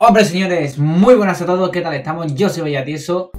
Hombre señores, muy buenas a todos, ¿qué tal estamos? Yo soy Bellatieso,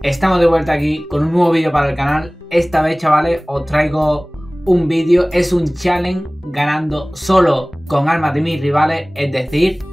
estamos de vuelta aquí con un nuevo vídeo para el canal. Esta vez chavales os traigo un vídeo, es un challenge ganando solo con armas de mis rivales Es decir,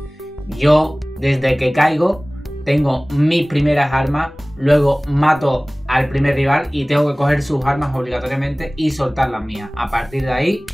yo desde que caigo tengo mis primeras armas Luego mato al primer rival y tengo que coger sus armas obligatoriamente y soltar las mías. A partir de ahí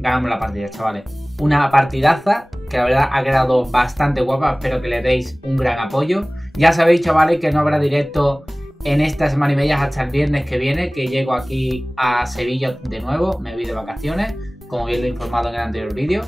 ganamos la partida chavales. Una partidaza que la verdad ha quedado bastante guapa, espero que le deis un gran apoyo. Ya sabéis, chavales, que no habrá directo en esta semana y media hasta el viernes que viene, que llego aquí a Sevilla de nuevo, me voy de vacaciones, como bien lo he informado en el anterior vídeo.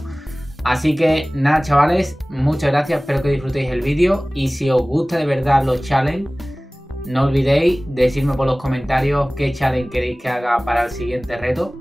Así que nada, chavales, muchas gracias, espero que disfrutéis el vídeo y si os gusta de verdad los challenges, no olvidéis decirme por los comentarios qué challenge queréis que haga para el siguiente reto.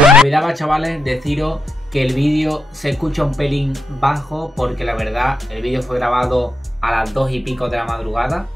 Me olvidaba, chavales, deciros que el vídeo se escucha un pelín bajo porque la verdad el vídeo fue grabado a las 2 y pico de la madrugada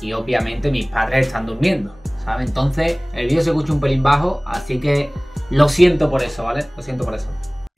y obviamente mis padres están durmiendo, ¿sabes? Entonces el vídeo se escucha un pelín bajo, así que lo siento por eso, ¿vale? Lo siento por eso.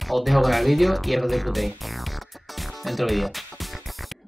Os dejo con el vídeo y que disfrutéis. Dentro vídeo.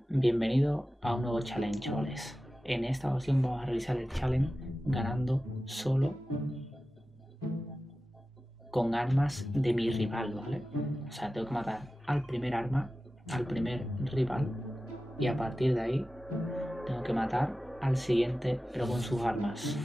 Bienvenido a un nuevo challenge, chavales. En esta ocasión vamos a realizar el challenge ganando solo con armas de mi rival, ¿vale? O sea, tengo que matar al primer arma, al primer rival, y a partir de ahí tengo que matar al siguiente, pero con sus armas.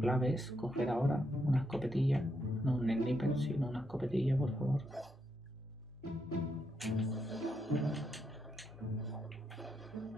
Claves, coger ahora una escopetilla, no un sniper, sino una escopetilla, por favor.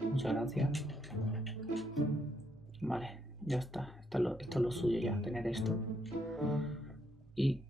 Muchas gracias. Vale, ya está. Esto es lo, esto es lo suyo ya, tener esto. Y,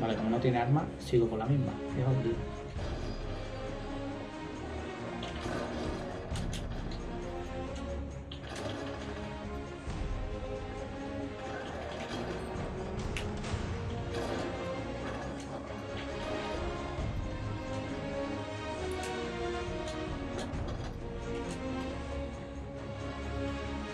Vale, como no tiene arma, sigo con la misma.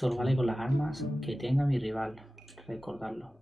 Solo vale con las armas que tenga mi rival, recordarlo.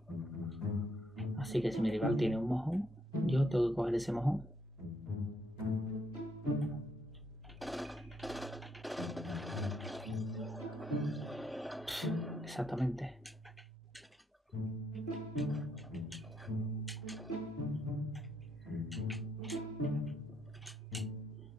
Así que si mi rival tiene un mojón, yo tengo que coger ese mojón. Exactamente.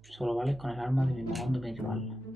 Solo vale con el arma de mi mojón de mi rival.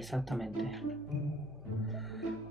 Exactamente.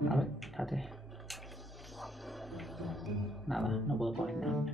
A ver, espérate. Nada, no puedo poner nada.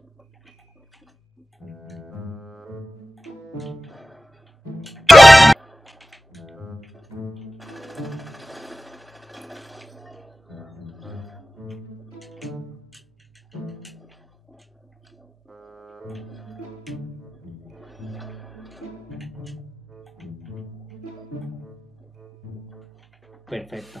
Perfecto.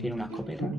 Tiene una escopeta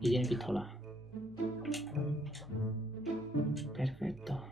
y tiene pistola. Perfecto.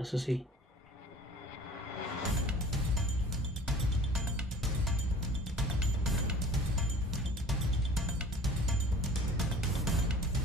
Eso sí.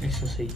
Eso sí.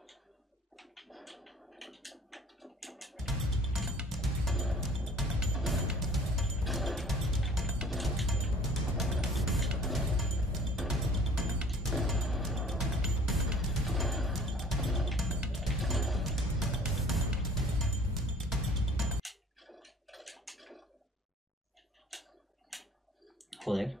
Joder,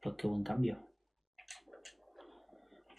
pues qué buen cambio.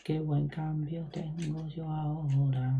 Qué buen cambio tengo yo ahora.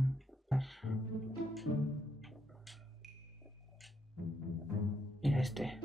Mira este.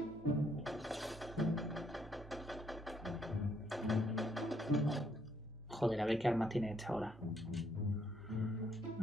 Joder, a ver qué armas tiene esta ahora.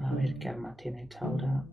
A ver qué armas tiene esta ahora.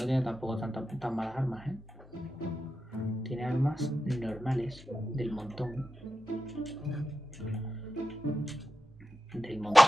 No tiene tampoco tantas tan malas armas, ¿eh? Tiene armas normales del montón. Del montón.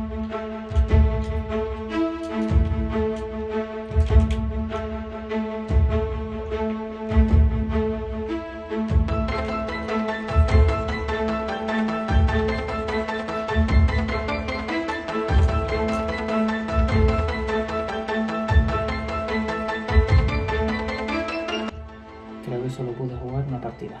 Creo que solo pude jugar una partida.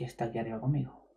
Que está aquí arriba conmigo.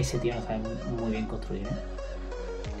Ese tío no sabe muy bien construir, ¿eh?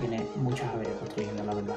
Tiene muchas habilidades construyendo, la verdad.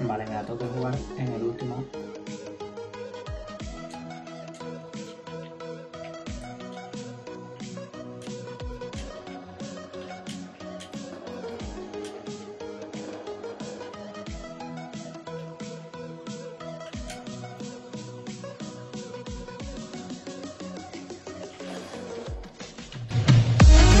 Vale, me la tengo que jugar en el último